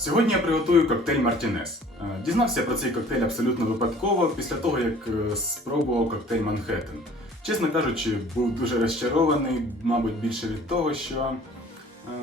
Сьогодні я приготую коктейль Мартінес. Е, Дізнався про цей коктейль абсолютно випадково після того, як е, спробував коктейль Манхеттен. Чесно кажучи, був дуже розчарований, мабуть, більше від того, що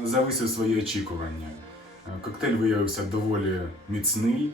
е, зависив свої очікування. Коктейль виявився доволі міцний,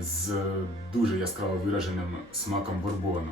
з дуже яскраво вираженим смаком бурбону.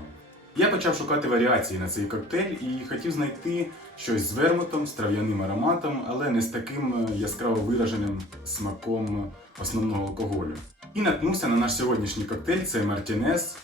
Я почав шукати варіації на цей коктейль і хотів знайти щось з вермутом, з трав'яним ароматом, але не з таким е, яскраво вираженим смаком основного алкоголю. І наткнувся на наш сьогоднішній коктейль це Мартінес,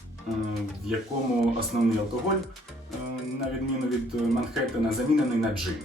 в якому основний алкоголь, е, на відміну від Манхеттена, замінений на джин.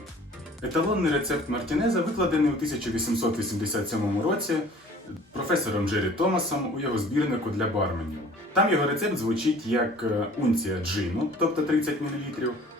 Еталонний рецепт Мартінеза викладений у 1887 році професором Джері Томасом у його збірнику для барменів. Там його рецепт звучить як е, унція джину, тобто 30 мл,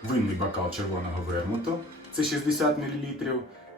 винний бокал червоного вермуту, це 60 мл,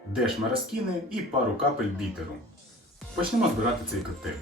деш мараскіни і пару капель бітеру. Почнемо збирати цей коктейль.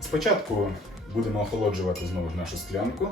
Спочатку будемо охолоджувати знову ж нашу склянку,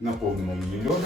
наповнимо її льодом.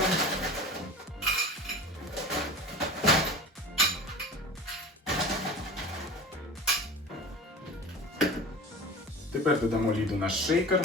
Тепер додамо ліду наш шейкер.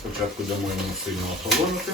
Спочатку дамо йому сильно охолонути.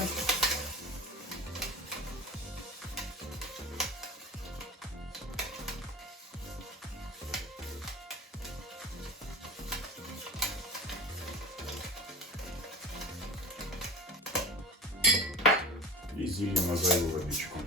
І зільємо зайву водичку.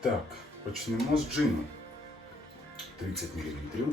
Так, почнемо з джину. 30 мл.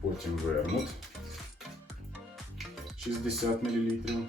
Потім вермут 60 мл.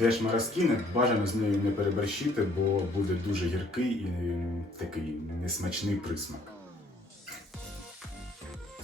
Деш мараскіни, бажано з нею не переборщити, бо буде дуже гіркий і такий несмачний присмак.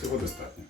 Цього достатньо.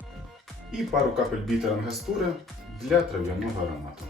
І пару капель бітер ангастури для трав'яного аромату.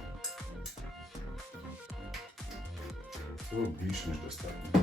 Цього більш ніж достатньо.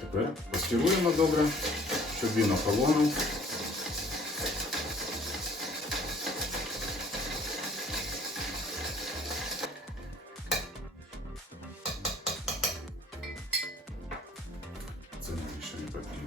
Тепер постіруємо добре, щоб він охолонув.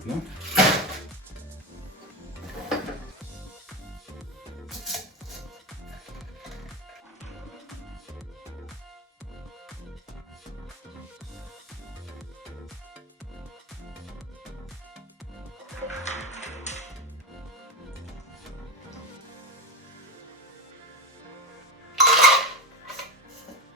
Потрібно.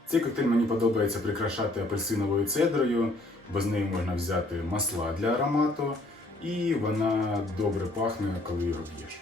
Цей коктейль мені подобається прикрашати апельсиновою цедрою, бо з неї можна взяти масла для аромату, і вона добре пахне, коли його п'єш.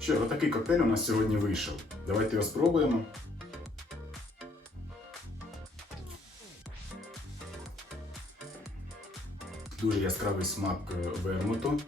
Що, отакий коктейль у нас сьогодні вийшов. Давайте його спробуємо. Дуже яскравий смак е, вермуту.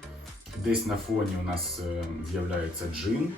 Десь на фоні у нас е, з'являється джин.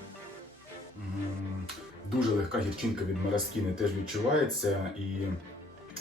Дуже легка гірчинка від мараскіни теж відчувається, і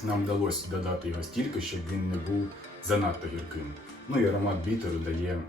нам вдалося додати його стільки, щоб він не був занадто гірким. Ну і аромат бітеру дає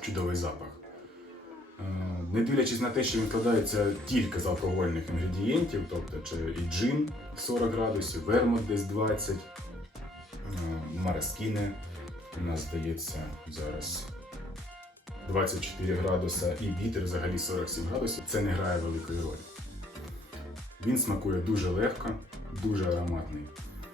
чудовий запах. Е, Не дивлячись на те, що він складається тільки з алкогольних інгредієнтів, тобто це і джин 40 градусів, вермут десь 20, е, мараскіни у нас здається зараз 24 градуса і бітер взагалі 47 градусів. Це не грає великої ролі. Він смакує дуже легко, дуже ароматний.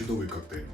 Чудовий коктейль.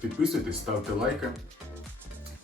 Підписуйтесь, ставте лайки,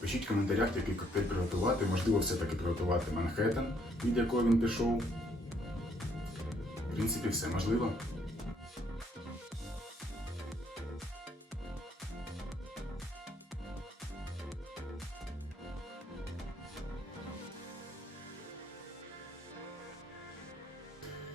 пишіть в коментарях, який коктейль приготувати. Можливо, все-таки приготувати Манхеттен, від якого він пішов. В принципі, все можливо.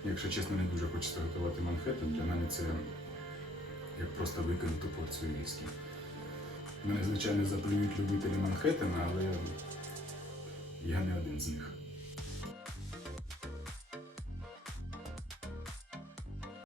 Якщо чесно, не дуже хочеться готувати Манхеттен, для мене це як просто викинуту порцію віскі. Мене, звичайно, заплюють любителі Манхеттена, але я не один з них.